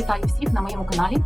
Вітаю всіх на моєму каналі.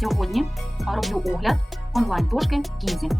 Сьогодні роблю огляд онлайн-дошки Кінзі.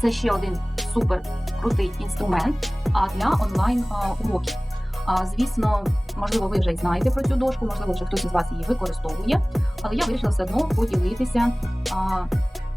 Це ще один супер крутий інструмент для онлайн а, уроків. Звісно, можливо, ви вже й знаєте про цю дошку, можливо, вже хтось із вас її використовує, але я вирішила все одно поділитися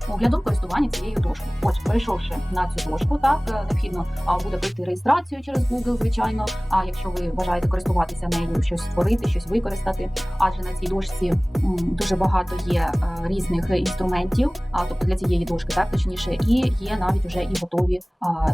оглядом користування цією дошкою. Отже, перейшовши на цю дошку, так е, необхідно буде пройти реєстрацію через Google, звичайно. А якщо ви бажаєте користуватися нею, щось створити, щось використати, адже на цій дошці дуже багато є е, різних інструментів, а тобто для цієї дошки, так точніше, і є навіть вже і готові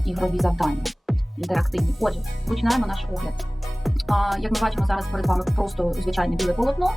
ігрові завдання інтерактивні. Отже, починаємо наш огляд. Як ми бачимо зараз перед вами просто звичайне біле полотно,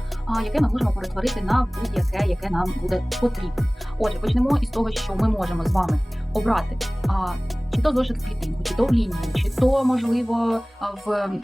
яке ми можемо перетворити на будь-яке, яке нам буде потрібно. Отже, почнемо із того, що ми можемо з вами обрати а, чи то зошит в клітинку, чи то в лінію, чи то можливо в м,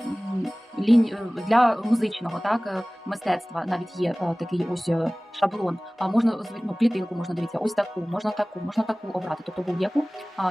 е, для музичного так е, мистецтва навіть є е, такий ось шаблон. А можна ну, клітинку можна дивіться, ось таку, можна таку, можна таку обрати. Тобто будь-яку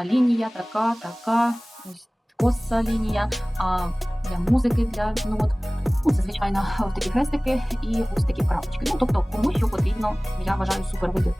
лінія, така, така, ось коса лінія. А для музики, для нот. Ну, це звичайно в такі хрестики і ось такі крапочки. Ну тобто, кому що потрібно, я вважаю супер види.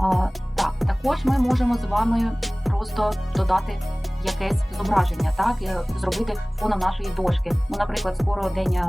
А, так, також ми можемо з вами просто додати якесь зображення, так е, зробити фоном нашої дошки. Ну, наприклад, скоро день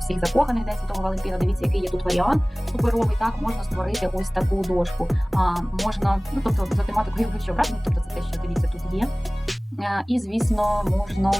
всіх закоханих, день Святого Валентина. Дивіться, який є тут варіант суперовий. Так можна створити ось таку дошку. А можна, ну тобто за тематикою ви що ну, тобто це те, що дивіться тут є. Е, І звісно, можна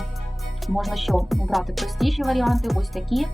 можна що обрати простіші варіанти, ось такі.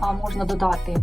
А можна додати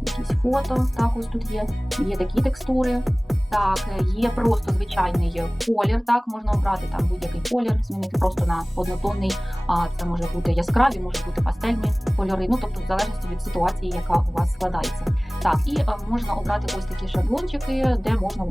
якісь фото. Так, ось тут є. Є такі текстури. Так, е, є просто звичайний колір. Так, можна обрати там будь-який колір, змінити просто на однотонний. А це може бути яскраві, може бути пастельні кольори. Ну тобто, в залежності від ситуації, яка у вас складається. Так, і е, можна обрати ось такі шаблончики, де можна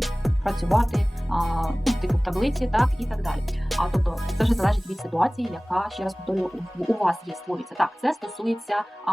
працювати а, ну, типу в таблиці, так і так далі. А тобто це вже залежить від ситуації, яка ще раз повторюю, у, вас є створюється. Так, це стосується а,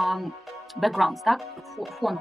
backgrounds, так фо- фону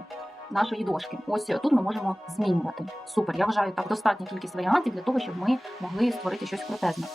нашої дошки. Ось тут ми можемо змінювати. Супер. Я вважаю так достатня кількість варіантів для того, щоб ми могли створити щось крутезне.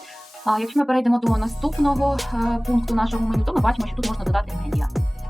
А якщо ми перейдемо до наступного е, пункту нашого меню, то ми бачимо, що тут можна додати медіа.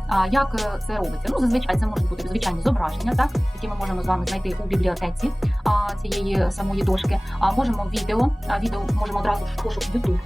А як е, це робиться? Ну, зазвичай це можуть бути звичайні зображення, так які ми можемо з вами знайти у бібліотеці а, цієї самої дошки. А можемо відео, а відео можемо одразу в пошук YouTube.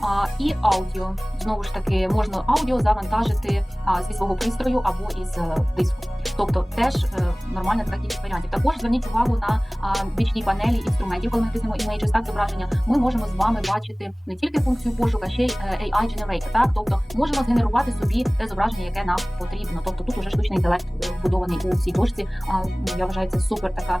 А, і аудіо. Знову ж таки, можна аудіо завантажити а, зі свого пристрою або із е, диску. Тобто теж е, нормальна така кількість варіантів. Також зверніть увагу на а, бічній панелі інструментів, коли ми натиснемо Images, так зображення. Ми можемо з вами бачити не тільки функцію пошуку, а ще й е, AI Generator, так тобто можемо згенерувати собі те зображення, яке нам потрібно. Тобто тут уже штучний інтелект вбудований у цій дошці. Ну, я вважаю, це супер така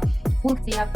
функція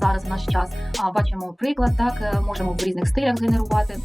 зараз в наш час. Бачимо приклад, так е, можемо в різних стилях згенерувати.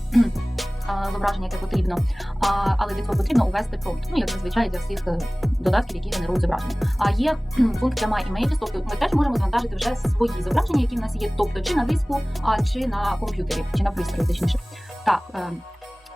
а, Зображення, яке потрібно, а, але для цього потрібно увести промпт. Ну як зазвичай для всіх е, додатків, які генерують зображення. А є функція My Images, тобто ми теж можемо завантажити вже свої зображення, які в нас є, тобто чи на диску, а чи на комп'ютері, чи на пристрої, точніше. Так, е,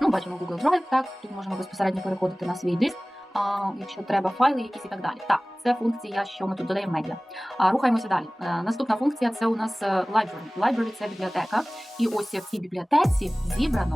ну бачимо Google Drive, так тут можемо безпосередньо переходити на свій диск. А, якщо треба файли якісь і так далі. Так, це функція, що ми тут додаємо медіа. А, рухаємося далі. Е, наступна функція це у нас е, library. Library – це бібліотека. І ось в цій бібліотеці зібрано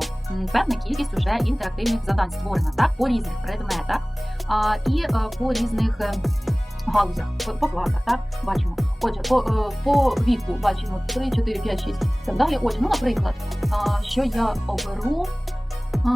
певна кількість уже інтерактивних завдань створена так по різних предметах а, і е, по різних. Галузях, по, класах, так бачимо. Отже, по, по віку бачимо 3, 4, 5, 6 так далі. Отже, ну, наприклад, а, що я оберу а,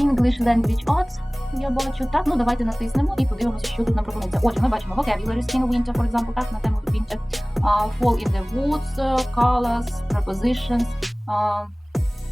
English Language Arts. Я бачу так. Ну давайте натиснемо і подивимося, що тут нам пропонується. Отже, ми бачимо vocabulary, skin winter, for example, так, на тему winter, а, fall in the woods, е, colors, prepositions. А,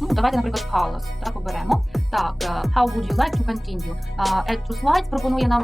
Ну, давайте, наприклад, colors, так, оберемо. Так, е, how would you like to continue? А, Add to slides пропонує нам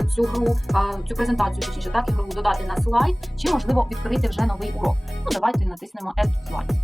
е, цю гру, а, цю презентацію, точніше, так, ігрову додати на слайд, чи можливо відкрити вже новий урок. Ну, давайте натиснемо Add to slides.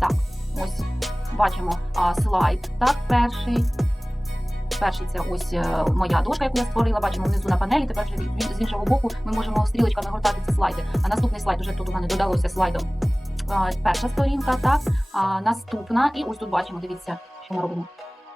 Так, ось бачимо а, слайд, так, перший. Перший це ось е, моя дошка, яку я створила. Бачимо внизу на панелі. Тепер вже з іншого боку ми можемо стрілочками гортати ці слайди. А наступний слайд уже тут у мене додалося слайдом. Перша сторінка, так. А, наступна, і ось тут бачимо, дивіться, що ми робимо.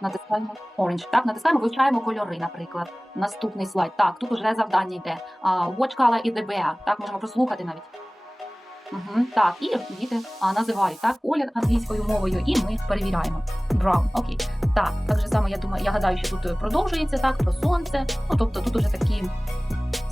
Натискаємо Orange. Так, натискаємо, вивчаємо кольори, наприклад. Наступний слайд. Так, тут уже завдання йде. Watch color і DBA. Так, можемо прослухати навіть. Угу, так, і діти а, називають так колір англійською мовою, і ми перевіряємо. Brown, окей. Так, так же само, я думаю, я гадаю, що тут продовжується так, про сонце. Ну, тобто тут уже такі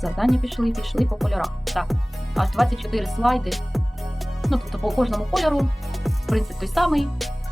Завдання пішли, пішли по кольорах. Так, аж 24 слайди. Ну, тобто по кожному кольору, принцип той самий.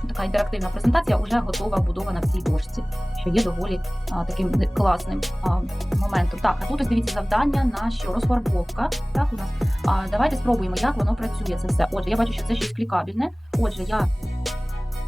Така інтерактивна презентація вже готова, вбудована в цій дошці, що є доволі а, таким класним а, моментом. Так, а тут ось дивіться завдання на що розфарбовка. Так, у нас. А, давайте спробуємо, як воно працює це все. Отже, я бачу, що це щось клікабельне. Отже, я.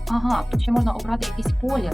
Ага, тут ще можна обрати якийсь колір,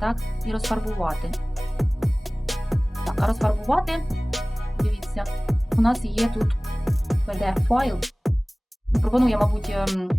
так, і розфарбувати. Так, а розфарбувати, дивіться, у нас є тут PDF-файл. Пропоную, мабуть, ем,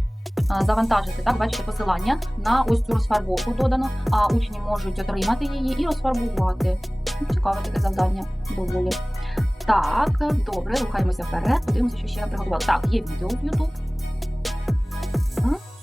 завантажити, так, бачите, посилання на ось цю розфарбовку додано, а учні можуть отримати її і розфарбувати. Цікаве таке завдання доволі. Так, добре, рухаємося вперед, подивимося, що ще нам приготували. Так, є відео в YouTube.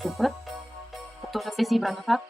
Супер. Тобто вже все зібрано, так?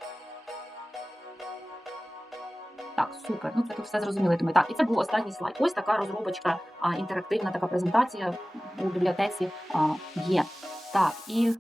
Так, супер. Ну це тут все зрозуміло. я Думаю. Так, і це був останній слайд. Ось така розробочка, а, інтерактивна така презентація у бібліотеці а, є. Так, і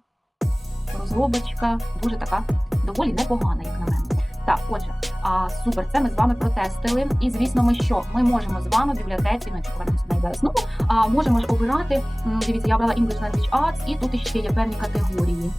розробочка дуже така доволі непогана, як на мене. Так, отже, а, супер, це ми з вами протестили. І звісно, ми що? Ми можемо з вами в бібліотеці, якщо повернемося на ідею знову, а, можемо ж обирати. Дивіться, я обрала English Language Arts, і тут ще є певні категорії.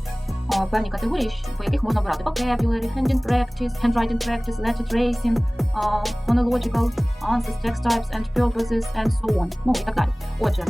А, Певні категорії, по яких можна обрати vocabulary, handwriting practice, handwriting practice, letter tracing, а, phonological answers, text types and purposes, and so on. Ну і так далі. Отже,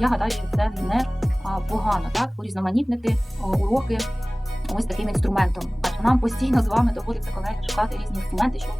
я гадаю, що це не погано, так, урізноманітнити уроки ось таким інструментом. Адже нам постійно з вами доводиться колеги шукати різні інструменти, щоб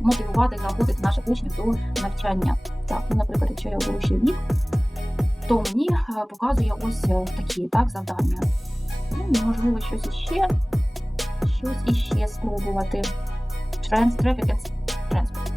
мотивувати, заохотити наших учнів до навчання. Так, ну, наприклад, якщо я оберу вік, то мені показує ось е, такі так, завдання. Ну, можливо, щось іще, щось іще спробувати. Trends, traffic and transport.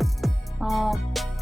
Uh,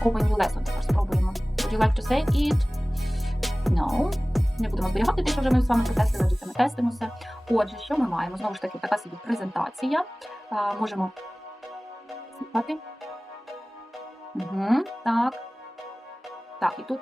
open new lesson тепер спробуємо. Would you like to save it? No. Не будемо зберігати те, що вже ми з вами протестили, вже це ми тестимося. Отже, що ми маємо? Знову ж таки, така собі презентація. А, можемо. Угу, так. Так, і тут.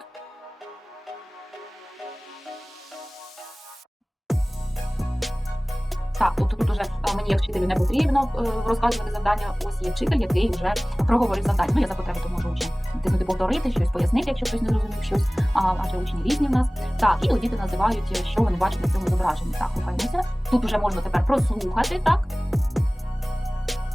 Так, тобто тут уже мені як вчителю не потрібно е, розказувати завдання. Ось є вчитель, який вже проговорив завдання. Ну, я за потреби то можу учням тиснути повторити, щось пояснити, якщо хтось не зрозумів щось, а, адже учні різні в нас. Так, і діти називають, що вони бачать на цьому зображенні. Так, рухаємося. Тут вже можна тепер прослухати, так?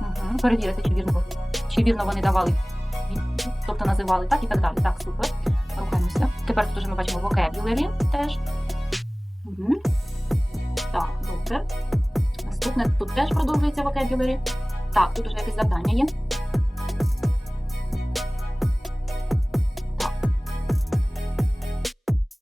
Угу. Перевірити, чи вірно, чи вірно вони давали, тобто називали, так і так далі. Так, супер. Рухаємося. Тепер тут вже ми бачимо vocabulary теж. Угу. Так, добре. Наступне тут теж продовжується vocabulary. Так, тут уже якесь завдання є.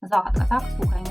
Загадка, так, слухаємо.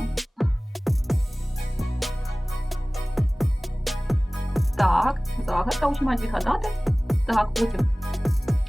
Так, загадка учні мають відгадати. Так, потім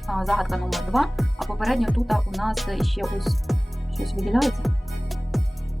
а, загадка номер два. А попередньо тут у нас ще ось щось виділяється.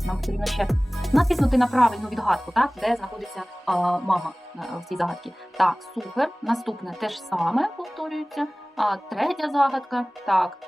Нам потрібно ще натиснути на правильну відгадку, так, де знаходиться а, мама в цій загадці. Так, супер. Наступне те ж саме повторюється. А третя загадка. Так.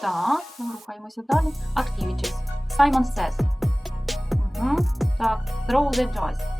Так, рухаємося далі. Activities. Simon says. Угу. Так, throw the dice.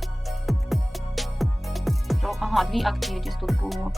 Ага, дві activities тут було.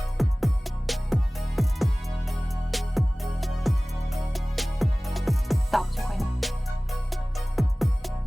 Так, слухаємо.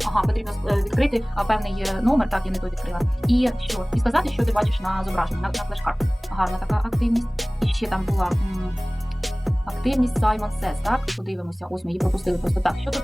Ага, потрібно е, відкрити певний е, номер, так, я не то відкрила. І що? І сказати, що ти бачиш на зображенні, на, на флешкарт. Гарна така активність. І ще там була м, активність Simon Says, так? Подивимося, ось ми її пропустили просто так. Що тут?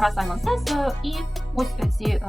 Гра Simon Says е, і ось ці е,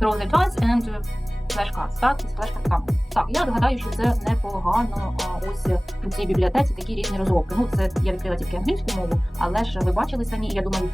Throw the Dice and е, Flashcards, так, із флешкартками. Так, я гадаю, що це непогано ось е, у цій бібліотеці такі різні розробки. Ну, це я відкрила тільки англійську мову, але ж ви бачили самі, я думаю,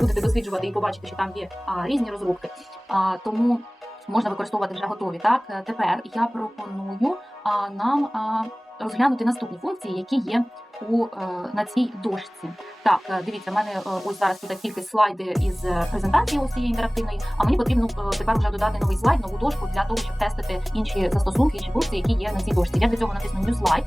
будете досліджувати і побачите, що там є а, різні розробки. А, тому можна використовувати вже готові. Так, Е, тепер я пропоную а, нам а, розглянути наступні функції, які є у, е, на цій дошці. Так, е, дивіться, в мене е, ось зараз тут тільки слайди із презентації ось цієї інтерактивної, а мені потрібно тепер вже додати новий слайд, нову дошку для того, щоб тестити інші застосунки, інші функції, які є на цій дошці. Я для цього натисну New Slide,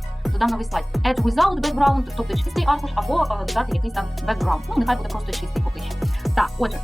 додам новий слайд. Add without background, тобто чистий аркуш, або додати якийсь там background. Ну, нехай буде просто чистий поки що. Так, отже.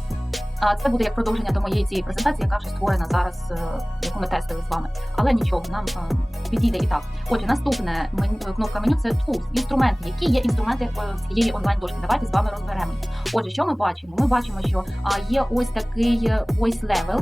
Це буде як продовження до моєї цієї презентації, яка вже створена зараз, е, яку ми тестили з вами. Але нічого, нам е, підійде і так. Отже, наступне е, кнопка меню це Tools, інструменти. Які є інструменти цієї онлайн дошки? Давайте з вами розберемо. Отже, що ми бачимо? Ми бачимо, що є ось такий voice level,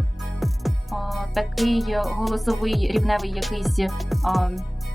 такий голосовий рівневий якийсь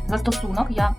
застосунок. Я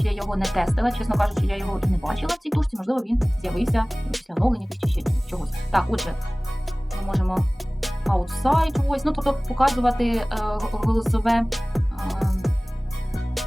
ще його не тестила. Чесно кажучи, я його і не бачила в цій дошці. Можливо, він з'явився після оновлення чи ще чогось. Так, отже, можемо аутсайд, ось, ну тобто показувати е, голосове.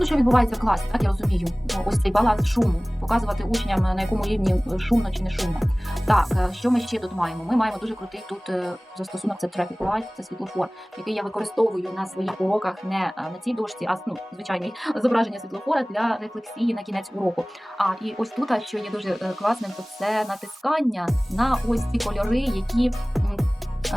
Ну, що відбувається в класі, так я розумію. Ось цей баланс шуму, показувати учням на якому рівні шумно чи не шумно. Так, е, що ми ще тут маємо? Ми маємо дуже крутий тут е, застосунок, це Traffic Light, це світлофор, який я використовую на своїх уроках не е, на цій дошці, а ну, звичайний зображення світлофора для рефлексії на кінець уроку. А і ось тут, що є дуже класним, то це натискання на ось ці кольори, які.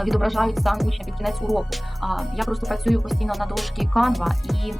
Відображають стан учня під кінець уроку. А я просто працюю постійно на дошці Canva і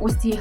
ось ці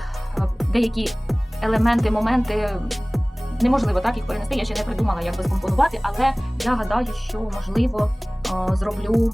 деякі елементи, моменти неможливо так їх перенести. Я ще не придумала, як би скомпонувати, але я гадаю, що можливо зроблю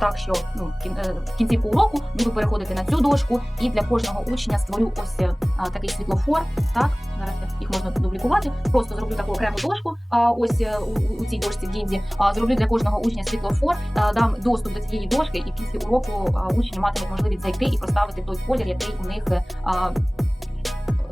так, що ну, е, в кінцівку уроку буду переходити на цю дошку, і для кожного учня створю ось е, такий світлофор. Так, зараз їх можна дублікувати. Просто зроблю таку окрему дошку. Ось е, у, цій дошці в Гінзі. Зроблю для кожного учня світлофор, дам доступ до цієї дошки, і в кінці уроку учні матимуть можливість зайти і проставити той колір, який у них.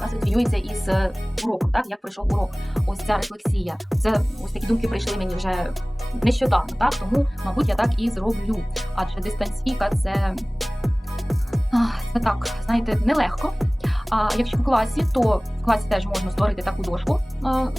Е, Асоціюється із е, уроком, так як пройшов урок. Ось ця рефлексія. Це ось такі думки прийшли мені вже нещодавно, так тому, мабуть, я так і зроблю. Адже дистанційка це, це так, знаєте, нелегко. А якщо в класі, то в класі теж можна створити таку дошку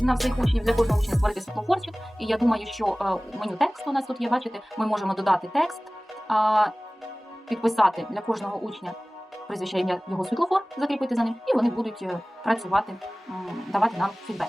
на всіх учнів, для кожного учня створити світлофорчик. І я думаю, що меню тексту у нас тут є, бачите, ми можемо додати текст, підписати для кожного учня прізвище його світлофор, закріпити за ним, і вони будуть е, працювати, давати нам фідбек.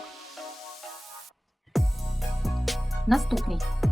Наступний е,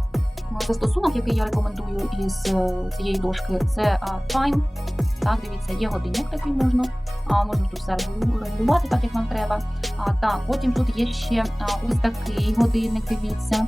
застосунок, який я рекомендую із е, цієї дошки, це е, Time. Так, дивіться, є годинник такий можна. А можна тут все регулю- регулювати, так як нам треба. А, так, потім тут є ще а, ось такий годинник, дивіться.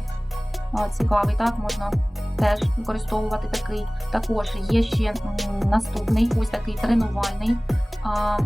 А, цікавий, так, можна теж використовувати такий. Також є ще наступний, ось такий тренувальний а,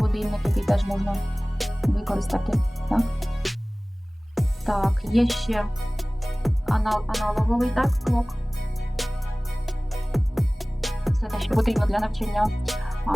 годинник, який теж можна використати. Так, так є ще анал, аналоговий так, клок. Це те, що потрібно для навчання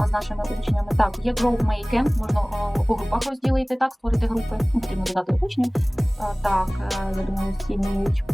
з нашими учнями. Так, є GrowMaker, можна а, по групах розділити, так, створити групи. Потрібно додати учнів. А, так, е, я думаю, всі вміють,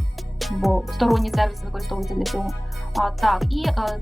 бо сторонні сервіси використовуються для цього. А, так, і е,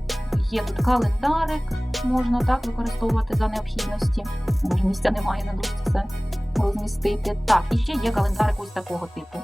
є тут календарик, можна так використовувати за необхідності. Може, місця немає на дошці це розмістити. Так, і ще є календарик ось такого типу.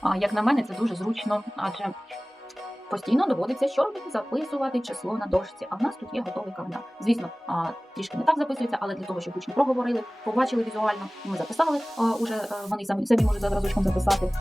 А, як на мене, це дуже зручно, адже постійно доводиться що? Записувати число на дошці. А в нас тут є готовий календар. Звісно, трішки не так записується, але для того, щоб учні проговорили, побачили візуально, ми записали, уже вони самі самі можуть за зразочком записати.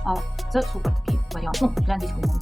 Це супер такий варіант. Ну, для англійської мови.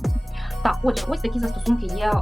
Так, отже, ось такі застосунки є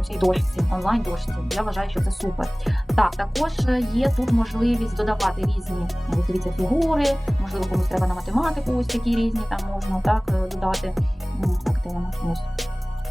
у цій дошці, онлайн дошці. Я вважаю, що це супер. Так, також е, є тут можливість додавати різні дивіться, фігури, можливо, комусь треба на математику, ось такі різні там можна так е, додати. Вона ось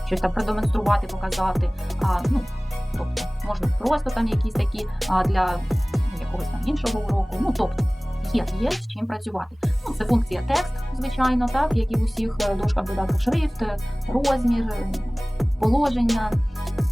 щось там продемонструвати, показати. А, ну, тобто, можна просто там якісь такі а, для якогось там іншого уроку. Ну, тобто, є, є з чим працювати. Ну, це функція текст, звичайно, так, як і в усіх е, дошках додатках шрифт, е, розмір, е, положення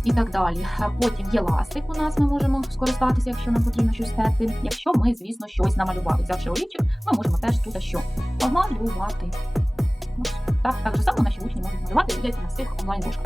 і так далі. Потім є ластик у нас, ми можемо скористатися, якщо нам потрібно щось стерти. Якщо ми, звісно, щось намалювали. Взявши олівчик, ми можемо теж тут що? Помалювати. Так, так же само наші учні можуть малювати і на цих онлайн-дошках.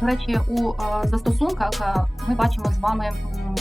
До речі, у е, застосунках е, ми бачимо з вами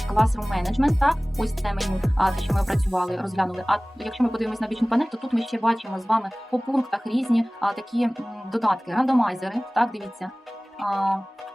Classroom Management, так? Ось це меню, те, що ми опрацювали, розглянули. А якщо ми подивимось на бічну панель, то тут ми ще бачимо з вами по пунктах різні такі додатки, рандомайзери, так, дивіться.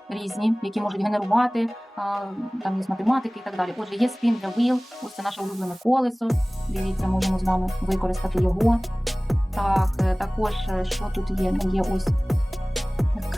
Різні, які можуть генерувати, там є математики і так далі. Отже, є spin the wheel, ось це наше улюблене колесо. Дивіться, можемо з вами використати його. Так, е, також е, що тут є? Ну, є ось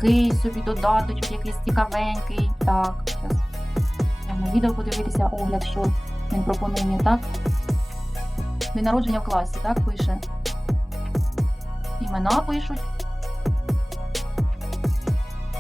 такий собі додаточок, якийсь цікавенький. Так, зараз на відео подивитися огляд, що він пропонує, так? День народження в класі, так, пише. Імена пишуть.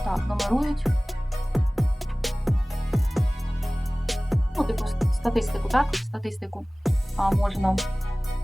Так, номерують. Ну, типу, статистику, так? Статистику а, можна.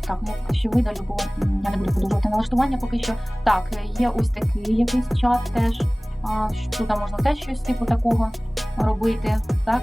Так, ну видалю, бо я не буду продовжувати налаштування поки що. Так, е, є ось такий якийсь чат теж. А, тут можна теж щось типу такого робити, так?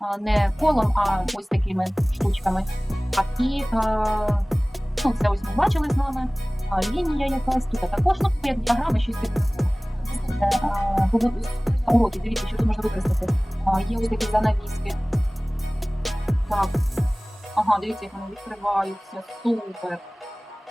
А, не колом, а ось такими штучками. Так, і е, ну, це ось ми бачили з вами. А, лінія якась, тут також, ну, як діаграми, щось типу. Уроки, дивіться, що тут можна використати. А, є ось такі занавіски. Так. Ага, дивіться, як вони відкриваються. Супер.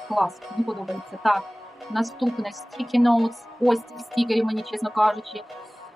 Клас, мені подобається. Так, наступне sticky notes. Ось цих стікерів мені, чесно кажучи,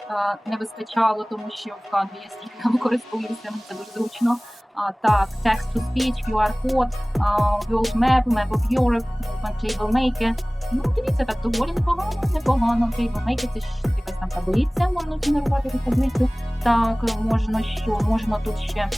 е, не вистачало, тому що в Canva я стікерами користуюся, мені це дуже зручно. А, так, text to speech, QR-код, World Map, Map of Europe, Open Table Maker. Ну, дивіться, так доволі непогано, непогано. Table Maker це якась там таблиця, можна згенерувати цю таблицю. Так, можна що, можна тут ще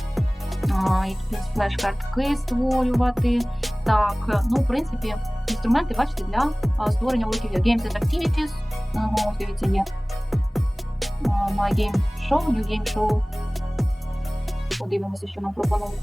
якісь флеш-картки створювати. Так, ну, в принципі, інструменти, бачите, для створення є Games and Activities. Ага, дивіться, є My Game Show, New Game Show. Подивимося, що нам пропонують.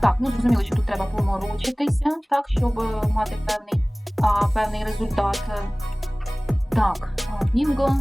Так, ну зрозуміло, що тут треба поморочитися, так, щоб е, мати певний, а, певний результат. Так, бінго.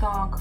Так,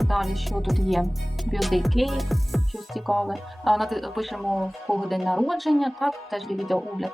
далі що тут є? Birthday cake, щось цікаве. А, пишемо в кого день народження, так, теж є відеоогляд.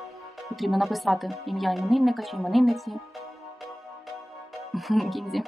Потрібно написати ім'я іменинника чи іменинниці. Кінзі.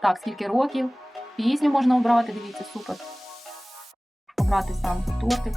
Так, скільки років. Пісню можна обрати, дивіться, супер. Обрати сам тортик.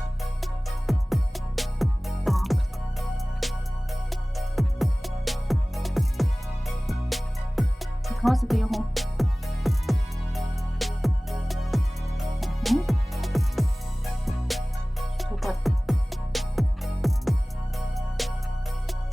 Прикрасити його.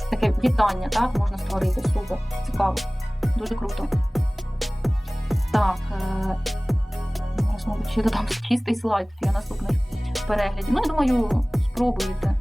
Таке вітання, так, можна створити. Супер. Цікаво. Дуже круто. Так. Зараз, мабуть, ще додам чистий слайд для наступних переглядів. Ну, я думаю, спробуєте.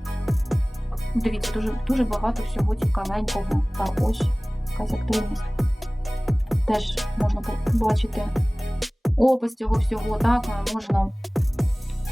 Дивіться, дуже, дуже багато всього цікавенького. Так, ось якась активність. Теж можна побачити опис цього всього, так, е, можна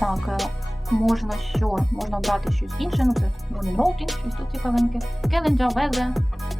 так, е, можна що? Можна брати щось інше, ну це routine, щось тут цікавеньке. Calendar, weather.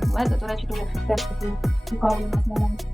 Weather, до речі, дуже теж такий цікавий момент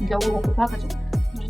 для уроку, так, адже дуже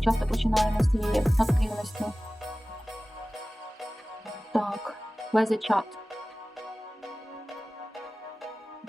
часто починаємо з цієї активності. Так, chat.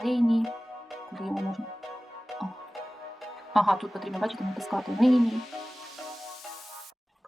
Rainy. Куди його можна? Ага, тут потрібно, бачите, натискати rainy.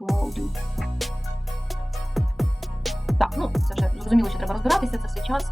Cloudy. Так, ну це вже зрозуміло, що треба розбиратися, це все час.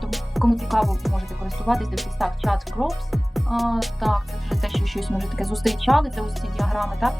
Тому кому цікаво, можете користуватись, дивитись так, чат groups. А, так, це вже те, що щось ми вже таке зустрічали, це ось ці діаграми, так?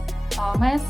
МЕС,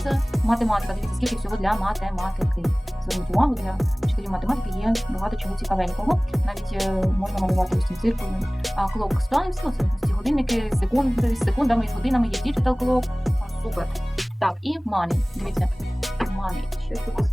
математика. Дивіться, скільки всього для математики. Зверніть увагу, для вчителів математики є багато чого цікавенького. Навіть е, можна малювати ось цим циркулем. Clock times, ну це ці годинники, з секундами, з годинами, є digital clock. Супер. Так, і money. Дивіться, money.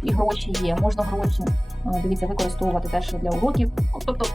І гроші є. Можна гроші, а, дивіться, використовувати теж для уроків. Тобто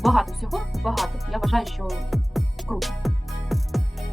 багато всього, багато. Я вважаю, що круто.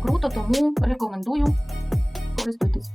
Круто, тому рекомендую користуйтесь.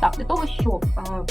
Так, для того, щоб е,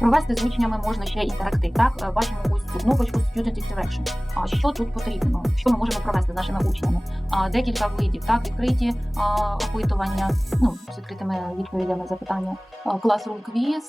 провести з учнями можна ще інтерактив. Так, Е, бачимо ось цю кнопочку Student Interaction. А що тут потрібно? Що ми можемо провести з нашими учнями? А, декілька видів, так, відкриті а, опитування, ну, з відкритими відповідями запитання, Quiz,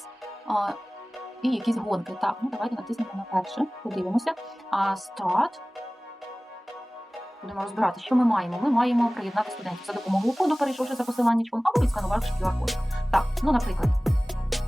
а, і якісь гонки. Так, ну давайте натиснемо на перше, подивимося. А, Start. Будемо розбирати, що ми маємо. Ми маємо приєднати студентів за допомогою коду, перейшовши за посиланнячком, або відсканувавши QR-код. Так, ну, наприклад,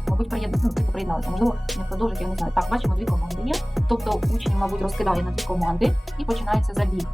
мабуть, приєднати, ну, типу, приєдналися, можливо, не продовжить, я не знаю. Так, бачимо, дві команди є. Тобто учнів, мабуть, розкидає на дві команди і починається забіг.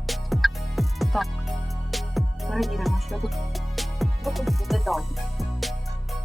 Так, перевіримо, що тут, що буде далі.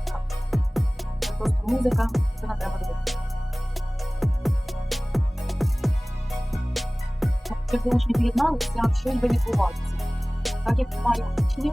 Так, просто музика, це нам треба дивитися. Учні приєдналися, щось би відбувалося. Так як немає учнів,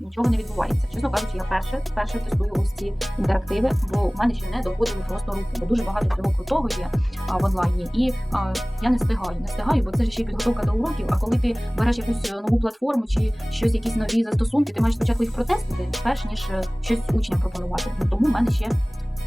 нічого не відбувається. Чесно кажучи, я перше, перше тестую ось ці інтерактиви, бо в мене ще не доходили просто руки, бо дуже багато всього крутого є а, в онлайні, і а, я не встигаю, не встигаю, бо це ж ще підготовка до уроків. А коли ти береш якусь е, нову платформу чи щось, якісь нові застосунки, ти маєш спочатку їх протестити, перш ніж е, щось учням пропонувати. Ну, тому в мене ще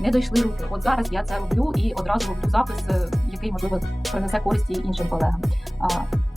не дійшли руки. От зараз я це роблю і одразу роблю запис, е, який можливо принесе користі іншим колегам,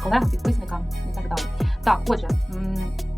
колегам, підписникам і так далі. Так, отже,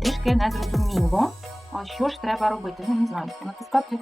трішки не зрозуміло, а що ж треба робити. Ну, не знаю, натискати.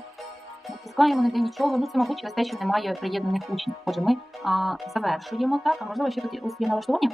Натискаємо ніде нічого. Ну, це, мабуть, через те, що немає приєднаних учнів. Отже, ми а, завершуємо так. А можливо, ще тут є налаштування.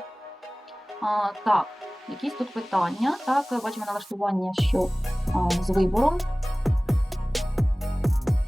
А, так, якісь тут питання. Так, бачимо налаштування, що а, з вибором.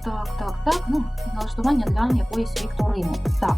Так, так, так. Ну, налаштування для якоїсь вікторини. Так.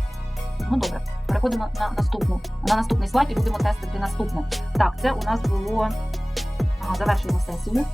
Ну добре, переходимо на наступну на наступний слайд і будемо тестити наступне. Так, це у нас було ага, завершуємо сесію,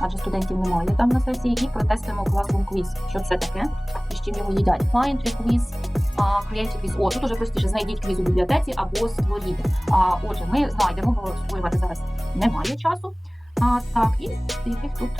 адже студентів немає там на сесії, і протестуємо Classroom Quiz. Що це таке? І з чим його їдять? Find a quiz, а, create a quiz. О, тут уже простіше, знайдіть квіз у бібліотеці або створіть. А, отже, ми знайдемо, бо створювати зараз немає часу. А, так, і яких тут.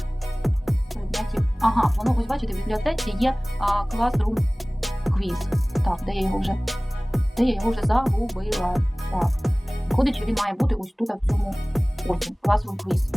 Ага, воно ось бачите, в бібліотеці є а, Classroom Quiz. Так, де я його вже? Де я його вже загубила. Так. Виходить, що він має бути ось тут, в цьому ось, Classroom Quiz.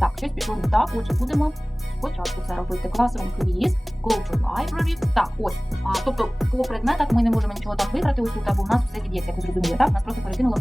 Так, щось пішло не так. Отже, будемо спочатку це робити. Quiz, Go to Library. Так, ось. А, тобто по предметах ми не можемо нічого там вибрати ось тут, або в нас все під'ється, як ви зрозуміли. Так, нас просто перекинуло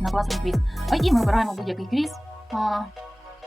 на Classroom Quiz. А і ми обираємо будь-який квіз.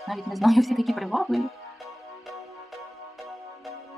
Навіть не знаю, всі такі привабливі.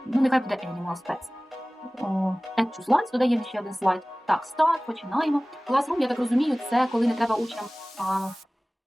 Ну, нехай буде Animal Specs. Add to slides, додаємо ще один слайд. Так, старт, починаємо. Classroom, я так розумію, це коли не треба учням а,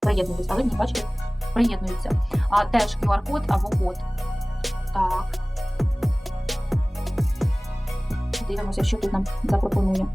приєднуватися. Але ні, бачите, приєднуються. А, теж QR-код або код. Так. Дивимося, що тут нам запропонує.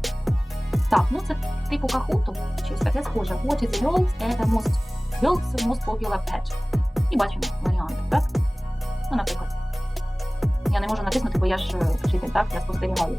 Так, ну це типу кахуту, щось таке схоже. What is world's and the most, world's most popular pet? І бачимо варіанти, так? Ну, наприклад. Я не можу натиснути, бо я ж е, вчитель, так? Я спостерігаю.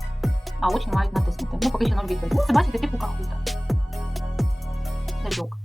А учні мають натиснути. Ну, поки що нуль відповідь. Ну, це бачите, типу кахута. Лежок.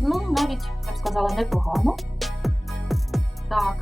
Ну, навіть, я б сказала, непогано. Так.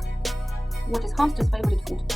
What is hamster's favorite food?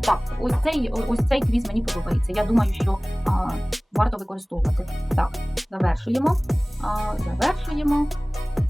Так, ось цей, ось цей квіз мені подобається. Я думаю, що а, варто використовувати. Так, завершуємо. А, завершуємо.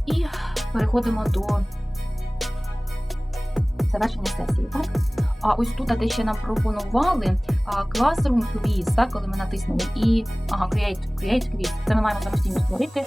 І переходимо до завершення сесії. Так? А ось тут те ще нам пропонували Classroom Quiz, так, коли ми натиснули, і ага, Create, create Quiz. Це ми маємо самостійно створити.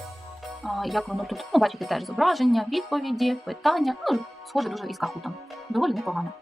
Як воно тут? Ну, бачите, теж зображення, відповіді, питання. Ну, схоже дуже із кахутом. Доволі непогано.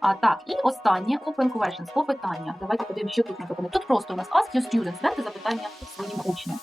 А так, і останнє Open Questions по питаннях. Давайте подивимося, що тут пропонує. Тут просто у нас Ask your students, дайте запитання своїм учням.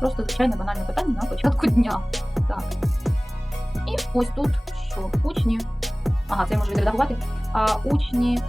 Просто звичайне банальне питання на початку дня. Так. І ось тут що учні. Ага, це я можу відредагувати. А учні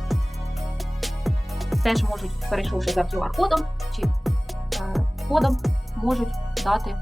теж можуть, перейшовши за QR-кодом чи е, кодом, можуть дати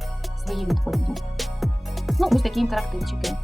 свої відповіді. Ну, ось такі інтерактивчики.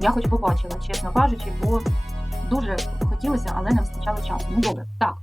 Я хоч побачила, чесно кажучи, бо дуже хотілося, але не вистачало часу. Ну добре. Так,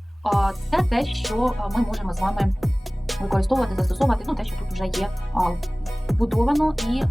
це те, що ми можемо з вами використовувати, застосовувати, ну те, що тут вже є вбудовано і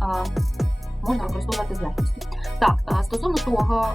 можна використовувати з легкістю. Так, стосовно того,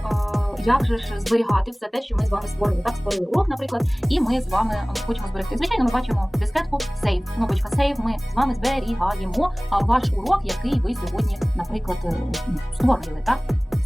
як же ж зберігати все те, що ми з вами створили. Так, створили урок, наприклад, і ми з вами хочемо зберегти. Звичайно, ми бачимо дискетку Save, кнопочка Save, ми з вами зберігаємо ваш урок, який ви сьогодні, наприклад, е, ну, створили. Так,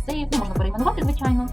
Save, ну, можна перейменувати, звичайно.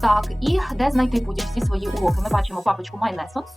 Так, і де знайти потім всі свої уроки? Ми бачимо папочку My Lessons.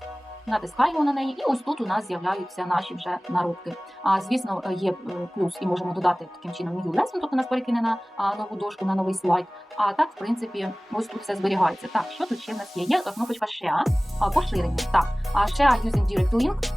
Натискаємо на неї, і ось тут у нас з'являються наші вже наробки. А звісно, е, є е, плюс, і можемо додати таким чином new lesson, тобто нас перекине на нову дошку, на новий слайд. А так, в принципі, ось тут все зберігається. Так, що тут ще в нас є? Є кнопочка Share, поширення. Так, а Share using direct link.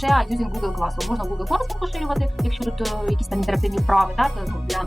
Share using Google Classroom. Можна Google Classroom поширювати, якщо тут е, якісь там інтерактивні вправи, так, ну, для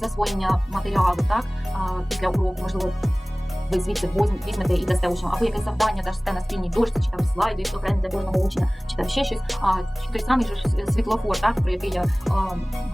засвоєння матеріалу, так, після уроку, можливо, ви звідси візьмете і дасте учням, або якесь завдання дасте на спільній дошці, чи там слайди, якщо окремі для кожного учня, чи там ще щось. А той самий же світлофор, так, про який я а,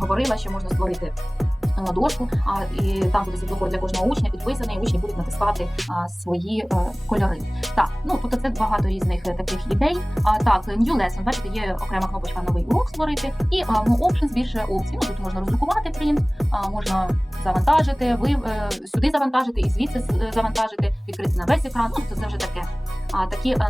говорила, що можна створити. е, Дошку, а і там буде світлофор для кожного учня підписаний, і учні будуть натискати а, свої е, кольори. Так, ну тобто це багато різних е, таких ідей. А так, new lesson, бачите, є окрема кнопочка новий урок створити, і а, more options, більше опцій. Ну, тут можна роздрукувати принт, а, можна завантажити, ви е, сюди завантажити і звідси е, завантажити, відкрити на весь екран. Ну, тобто це вже таке. А такі е,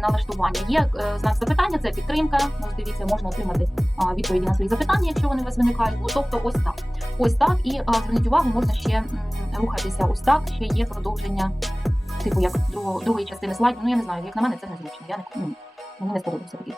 налаштування. Є знак запитання, це підтримка. Ось дивіться, можна отримати відповіді на свої запитання, якщо вони у вас виникають. Ну тобто, ось так. Ось так. І зверніть увагу, можна ще рухатися. Ось так. Ще є продовження, типу як другого, другої частини слайду. Ну я не знаю, як на мене це незручно. Я не ну, мені не сподобався такий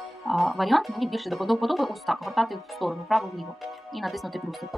варіант. Мені більше до ось так, гортати в сторону, вправо-вліво і натиснути плюсик.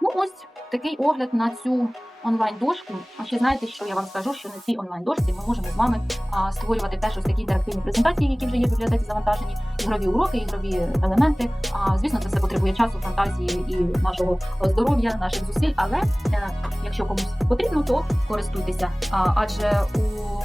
Ну ось такий огляд на цю онлайн-дошку. А ще знаєте, що я вам скажу, що на цій онлайн-дошці ми можемо з вами а, створювати теж ось такі інтерактивні презентації, які вже є в бібліотеці завантажені, ігрові уроки, ігрові елементи. А, звісно, це все потребує часу, фантазії і нашого здоров'я, наших зусиль. Але е, якщо комусь потрібно, то користуйтеся. А, адже у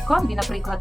Canvі, наприклад.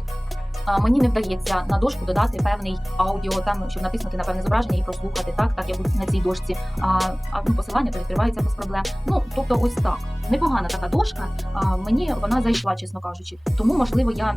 Мені не вдається на дошку додати певний аудіо, там щоб натиснути на певне зображення і прослухати так, так як на цій дошці. А, ну, посилання то відкривається без проблем. Ну тобто, ось так непогана така дошка. А, мені вона зайшла, чесно кажучи. Тому, можливо, я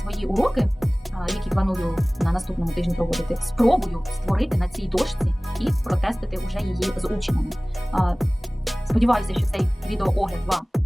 свої уроки, які планую на наступному тижні проводити, спробую створити на цій дошці і протестити вже її з учнями. Сподіваюся, що цей відеоогляд вам.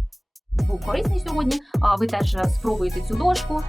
Був корисний сьогодні. Ви теж спробуєте цю дошку.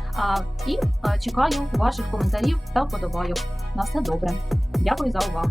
І чекаю ваших коментарів та вподобайок. На все добре. Дякую за увагу.